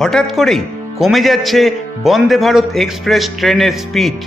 হঠাৎ করেই কমে যাচ্ছে বন্দে ভারত এক্সপ্রেস ট্রেনের স্পিড।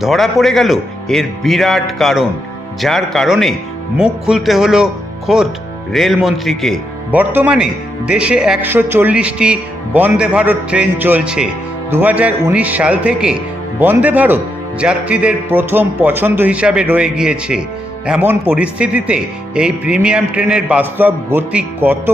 ধরা পড়ে গেল এর বিরাট কারণ, যার কারণে মুখ খুলতে হলো খোদ রেলমন্ত্রীকে। বর্তমানে দেশে একশো চল্লিশটি বন্দে ভারত ট্রেন চলছে। দু হাজার উনিশ সাল থেকে বন্দে ভারত যাত্রীদের প্রথম পছন্দ হিসাবে রয়ে গিয়েছে। এমন পরিস্থিতিতে এই প্রিমিয়াম ট্রেনের বাস্তব গতি কত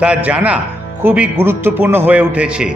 তা জানা খুবই গুরুত্বপূর্ণ হয়ে উঠেছে।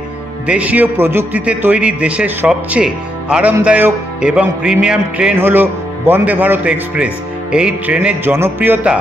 দেশীয় প্রযুক্তিতে তৈরি দেশের সবচেয়ে আরামদায়ক এবং প্রিমিয়াম ট্রেন হল বন্দে ভারত এক্সপ্রেস। এই ট্রেনের জনপ্রিয়তা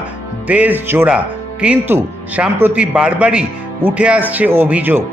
দেশ জোড়া, কিন্তু সাম্প্রতি বারবারই উঠে আসছে অভিযোগ।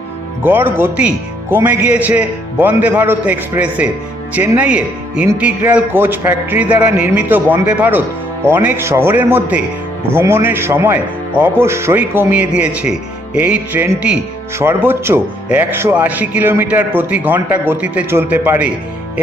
গড় গতি কমে গিয়েছে বন্দে ভারত এক্সপ্রেসের। চেন্নাইয়ের ইন্টিগ্রাল কোচ ফ্যাক্টরি দ্বারা নির্মিত বন্দে ভারত অনেক শহরের মধ্যে ভ্রমণের সময় অবশ্যই কমিয়ে দিয়েছে। এই ট্রেনটি সর্বোচ্চ একশো আশি কিলোমিটার প্রতি ঘণ্টা গতিতে চলতে পারে।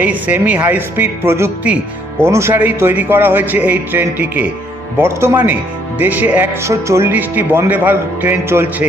এই সেমি হাই স্পিড প্রযুক্তি অনুসারেই তৈরি করা হয়েছে এই ট্রেনটিকে। বর্তমানে দেশে একশো চল্লিশটি বন্দে ভারত ট্রেন চলছে।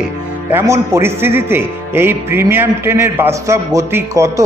এমন পরিস্থিতিতে এই প্রিমিয়াম ট্রেনের বাস্তব গতি কত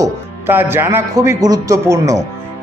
তা জানা খুবই গুরুত্বপূর্ণ।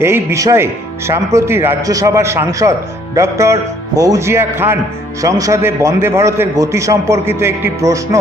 এই বিষয়ে সম্প্রতি রাজ্যসভার সাংসদ ডক্টর ফৌজিয়া খান সংসদে বন্দে ভারতের গতি সম্পর্কিত একটি প্রশ্ন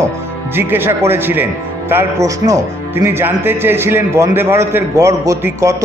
জিজ্ঞাসা করেছিলেন। তার প্রশ্ন, তিনি জানতে চেয়েছিলেন বন্দে ভারতের গড় গতি কত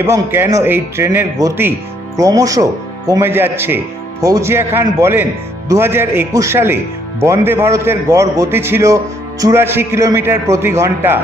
এবং কেন এই ট্রেনের গতি ক্রমশ কমে যাচ্ছে। ফৌজিয়া খান বলেন দু হাজার একুশ সালে বন্দে ভারতের গড় গতি ছিল চুরাশি কিলোমিটার প্রতি ঘণ্টা,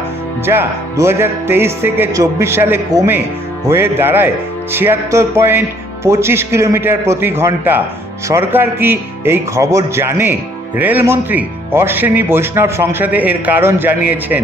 যা দু হাজার তেইশ থেকে চব্বিশ সালে কমে হয়ে দাঁড়ায় ছিয়াত্তর পয়েন্ট পঁচিশ কিলোমিটার প্রতি ঘণ্টা। সরকার কি এই খবর জানে? রেলমন্ত্রী অশ্বিনী বৈষ্ণব সংসদে এর কারণ জানিয়েছেন।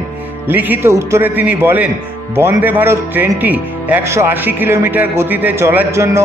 লিখিত উত্তরে তিনি বলেন, বন্দে ভারত ট্রেনটি একশো আশি কিলোমিটার গতিতে চলার জন্য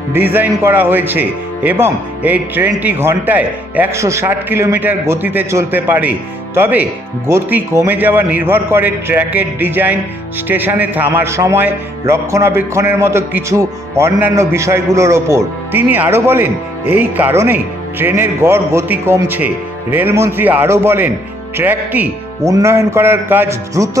ডিজাইন করা হয়েছে এবং এই ট্রেনটি ঘন্টায় একশো ষাট কিলোমিটার গতিতে চলতে পারে। তবে গতি কমে যাওয়া নির্ভর করে ট্র্যাকের ডিজাইন, স্টেশনে থামার সময়, রক্ষণাবেক্ষণের মতো কিছু অন্যান্য বিষয়গুলোর ওপর। তিনি আরও বলেন, এই কারণেই ট্রেনের গড় গতি কমছে। রেলমন্ত্রী আরও বলেন, ট্র্যাকটি উন্নয়ন করার কাজ দ্রুত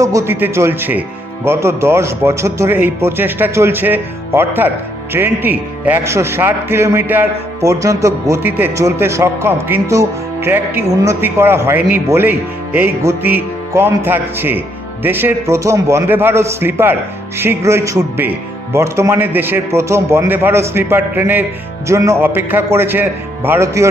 গতিতে চলছে। গত দশ বছর ধরে এই প্রচেষ্টা চলছে, অর্থাৎ ট্রেনটি একশো ষাট কিলোমিটার পর্যন্ত গতিতে চলতে সক্ষম, কিন্তু ট্র্যাকটি উন্নতি করা হয়নি বলেই এই গতি কম থাকছে। দেশের প্রথম বন্দে ভারত স্লিপার শীঘ্রই ছুটবে। বর্তমানে দেশের প্রথম বন্দে ভারত স্লিপার ট্রেনের জন্য অপেক্ষা করেছে ভারতীয়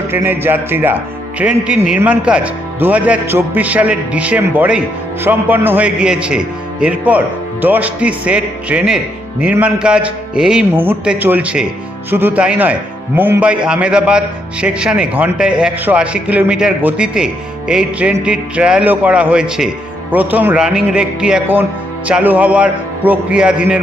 ট্রেনের যাত্রীরা। ট্রেনটির নির্মাণ কাজ দু হাজার চব্বিশ সালের ডিসেম্বরেই সম্পন্ন হয়ে গিয়েছে। এরপর দশটি সেট ট্রেনের নির্মাণ কাজ এই মুহূর্তে চলছে। শুধু তাই নয়, মুম্বাই আহমেদাবাদ সেকশানে ঘন্টায় একশো আশি কিলোমিটার গতিতে এই ট্রেনটির ট্রায়ালও করা হয়েছে। প্রথম রানিং রেকটি এখন চালু হওয়ার প্রক্রিয়াধীনের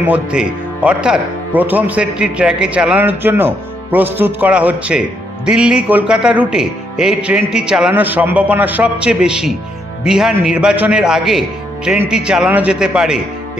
মধ্যে। অর্থাৎ প্রথম সেটটি ট্র্যাকে চালানোর জন্য প্রস্তুত করা হচ্ছে। দিল্লি কলকাতা রুটে এই ট্রেনটি চালানোর সম্ভাবনা সবচেয়ে বেশি। বিহার নির্বাচনের আগে ট্রেনটি চালানো যেতে পারে।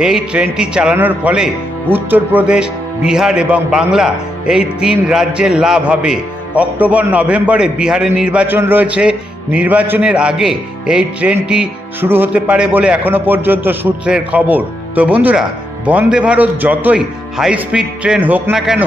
এই ট্রেনটি চালানোর ফলে উত্তরপ্রদেশ, বিহার এবং বাংলা এই তিন রাজ্যের লাভ হবে। অক্টোবর, নভেম্বরে বিহারে নির্বাচন রয়েছে। নির্বাচনের আগে এই ট্রেনটি শুরু হতে পারে বলে এখনও পর্যন্ত সূত্রের খবর। তো বন্ধুরা, বন্দে ভারত যতই হাই স্পিড ট্রেন হোক না কেন,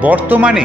বর্তমানে